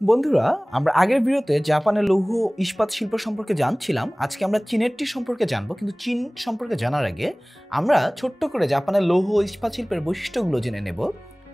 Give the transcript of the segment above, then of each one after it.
বন্ধুরা, আমরা আগের ভিডিওতে জাপানের লৌহ ইস্পাত শিল্প সম্পর্কে জানছিলাম। আজকে আমরা চীনেরটি সম্পর্কে জানব, কিন্তু চীন সম্পর্কে জানার আগে আমরা ছোট্ট করে জাপানের লৌহ ইস্পাত শিল্পের বৈশিষ্ট্যগুলো জেনে নেব।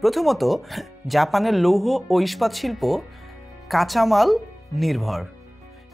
প্রথমত, জাপানের লৌহ ও ইস্পাত শিল্প কাঁচামাল নির্ভর।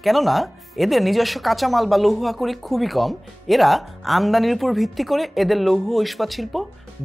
কেননা, এদের নিজস্ব কাঁচামাল বা লৌহ আকরিক খুবই কম। এরা আমদানির উপর ভিত্তি করে এদের লৌহ ইস্পাত শিল্প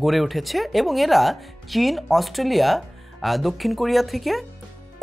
গড়ে উঠেছে এবং এরা চীন, অস্ট্রেলিয়া দক্ষিণ কোরিয়া থেকে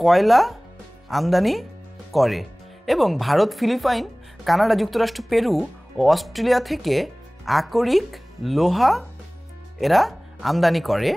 কয়লা আমদানি করে এবং ভারত, ফিলিপাইন, কানাডা, যুক্তরাষ্ট্র, পেরু ও অস্ট্রেলিয়া থেকে আকরিক লোহা এরা আমদানি করে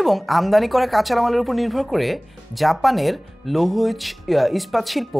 এবং আমদানি করা কাঁচামালের উপর নির্ভর করে জাপানের লৌহ ইস্পাত শিল্প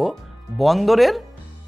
বন্দরের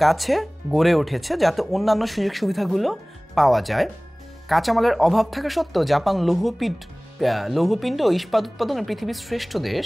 কাছে গড়ে উঠেছে যাতে অন্যান্য সুযোগ সুবিধাগুলো পাওয়া যায়। কাঁচামালের অভাব থাকা সত্ত্বেও জাপান লৌহপিণ্ড লৌহপিণ্ড ও ইস্পাত উৎপাদনে পৃথিবীর শ্রেষ্ঠ দেশ।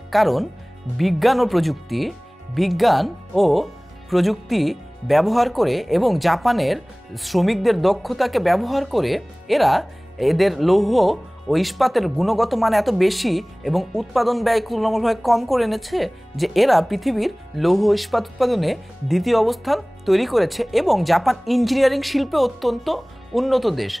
কারণ বিজ্ঞান ও প্রযুক্তি, বিজ্ঞান ও প্রযুক্তি ব্যবহার করে এবং জাপানের শ্রমিকদের দক্ষতাকে ব্যবহার করে এরা এদের লৌহ ও ইস্পাতের গুণগত মান এত বেশি এবং উৎপাদন ব্যয় তুলনামূলকভাবে কম করে এনেছে যে এরা পৃথিবীর লৌহ ইস্পাত উৎপাদনে দ্বিতীয় অবস্থান তৈরি করেছে এবং জাপান ইঞ্জিনিয়ারিং শিল্পে অত্যন্ত উন্নত দেশ।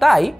তাই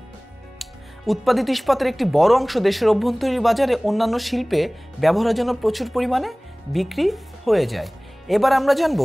উৎপাদিত ইস্পাতের একটি বড় অংশ দেশের অভ্যন্তরীণ বাজারে অন্যান্য শিল্পে ব্যবহারের জন্য প্রচুর পরিমাণে বিক্রি হয়ে যায়। এবার আমরা জানব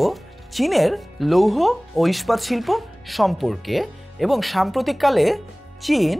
চীনের লৌহ ও ইস্পাত শিল্প সম্পর্কে এবং সাম্প্রতিককালে চীন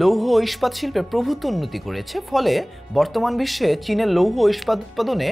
লৌহ ও ইস্পাত শিল্পে প্রভূত উন্নতি করেছে, ফলে বর্তমান বিশ্বে চীনের লৌহ ও ইস্পাত উৎপাদনে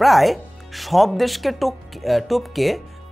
প্রায় সব দেশকে টোক টপকে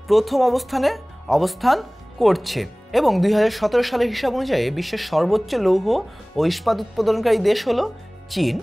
প্রথম অবস্থানে অবস্থান করছে। এবং দুই হাজার সতেরো সালের হিসাব অনুযায়ী বিশ্বের সর্বোচ্চ লৌহ ও ইস্পাত উৎপাদনকারী দেশ হলো চীন।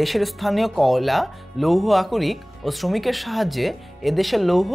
দেশের স্থানীয় কয়লা, লৌহ আকরিক ও শ্রমিকের সাহায্যে এদেশের লৌহ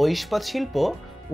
ও ইস্পাত শিল্প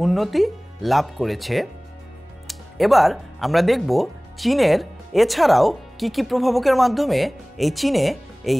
উন্নতি লাভ করেছে। এবার আমরা দেখব চীনের এছাড়াও কি কি প্রভাবকের মাধ্যমে এই চীনে এই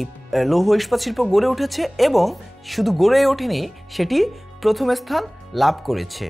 লৌহ ইস্পাত শিল্প গড়ে উঠেছে এবং শুধু গড়েই ওঠেনি, সেটি প্রথম স্থান লাভ করেছে।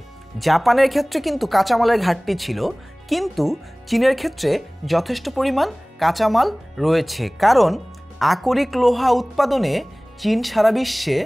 জাপানের ক্ষেত্রে কিন্তু কাঁচামালের ঘাটতি ছিল, কিন্তু চীনের ক্ষেত্রে যথেষ্ট পরিমাণ কাঁচামাল রয়েছে, কারণ আকরিক লোহা উৎপাদনে চীন সারা বিশ্বে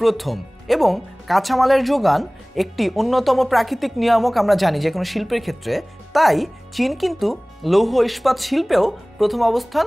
প্রথম এবং কাঁচামালের যোগান একটি অন্যতম প্রাকৃতিক নিয়ামক আমরা জানি যে কোনো শিল্পের ক্ষেত্রে। তাই চীন কিন্তু লৌহ ইস্পাত শিল্পেও প্রথম অবস্থান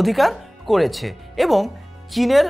অধিকার করেছে এবং চীনের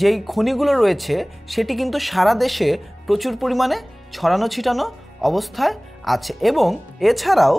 যেই খনিগুলো রয়েছে সেটি কিন্তু সারা দেশে প্রচুর পরিমাণে ছড়ানো ছিটানো অবস্থায় আছে এবং এছাড়াও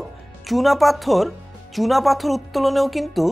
চুনাপাথর চুনাপাথর উত্তোলনেও কিন্তু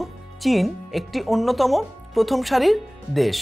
চীন একটি অন্যতম প্রথম সারির দেশ।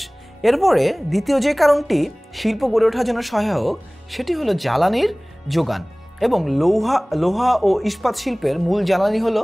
এরপরে দ্বিতীয় যে কারণটি শিল্প গড়ে ওঠার জন্য সহায়ক, সেটি হলো জ্বালানির যোগান এবং লৌহা, লোহা ও ইস্পাত শিল্পের মূল জ্বালানি হলো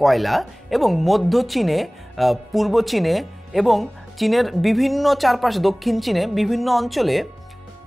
কয়লা এবং মধ্য চীনে পূর্ব চীনে এবং চীনের বিভিন্ন চারপাশ দক্ষিণ চীনে বিভিন্ন অঞ্চলে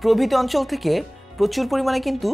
প্রভৃতি অঞ্চল থেকে প্রচুর পরিমাণে কিন্তু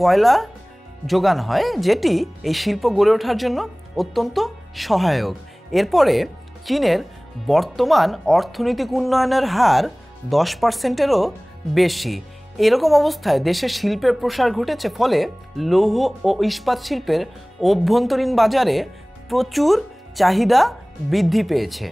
কয়লা যোগান হয়, যেটি এই শিল্প গড়ে ওঠার জন্য অত্যন্ত সহায়ক। এরপরে চীনের বর্তমান অর্থনৈতিক উন্নয়নের হার দশ পার্সেন্টেরও বেশি। এরকম অবস্থায় দেশের শিল্পের প্রসার ঘটেছে ফলে লৌহ ও ইস্পাত শিল্পের অভ্যন্তরীণ বাজারে প্রচুর চাহিদা বৃদ্ধি পেয়েছে।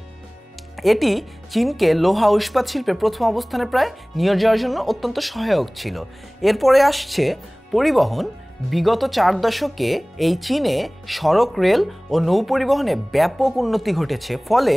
এটি চীনকে লোহা ইস্পাত শিল্পে প্রথম অবস্থানে প্রায় নিয়ে যাওয়ার জন্য অত্যন্ত সহায়ক ছিল। এরপরে আসছে পরিবহন। বিগত চার দশকে এই চীনে সড়ক, রেল ও নৌ পরিবহনে ব্যাপক উন্নতি ঘটেছে। ফলে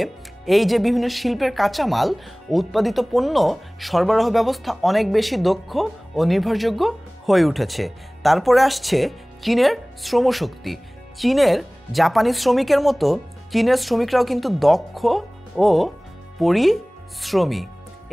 এই যে বিভিন্ন শিল্পের কাঁচামাল, উৎপাদিত পণ্য, সরবরাহ ব্যবস্থা অনেক বেশি দক্ষ ও নির্ভরযোগ্য হয়ে উঠেছে। তারপরে আসছে চীনের শ্রমশক্তি। চীনের জাপানি শ্রমিকের মতো চীনের শ্রমিকরাও কিন্তু দক্ষ ও পরিশ্রমী।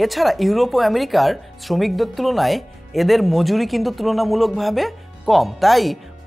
এছাড়া ইউরোপ ও আমেরিকার শ্রমিকদের তুলনায় এদের মজুরি কিন্তু তুলনামূলকভাবে কম। তাই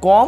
কম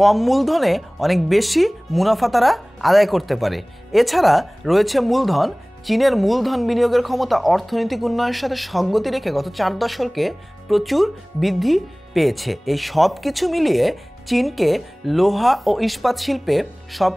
কম মূলধনে অনেক বেশি মুনাফা তারা আদায় করতে পারে। এছাড়া রয়েছে মূলধন। চীনের মূলধন বিনিয়োগের ক্ষমতা অর্থনৈতিক উন্নয়নের সাথে সঙ্গতি রেখে গত চার দশকে প্রচুর বৃদ্ধি পেয়েছে। এই সব কিছু মিলিয়ে চীনকে লোহা ও ইস্পাত শিল্পে সব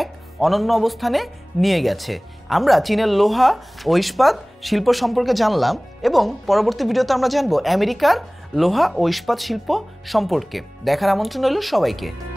এক অনন্য অবস্থানে নিয়ে গেছে। আমরা চীনের লোহা ও ইস্পাত শিল্প সম্পর্কে জানলাম এবং পরবর্তী ভিডিওতে আমরা জানব আমেরিকার লোহা ও ইস্পাত শিল্প সম্পর্কে। দেখার আমন্ত্রণ রইল সবাইকে।